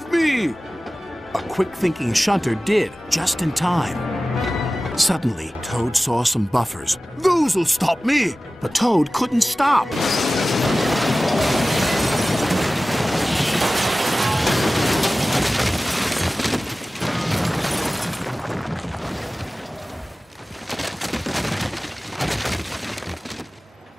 Save me! A quick-thinking shunter did, just in time. Suddenly, Toad saw some buffers. Those'll stop me! But Toad couldn't stop.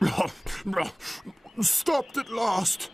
Stopped at last.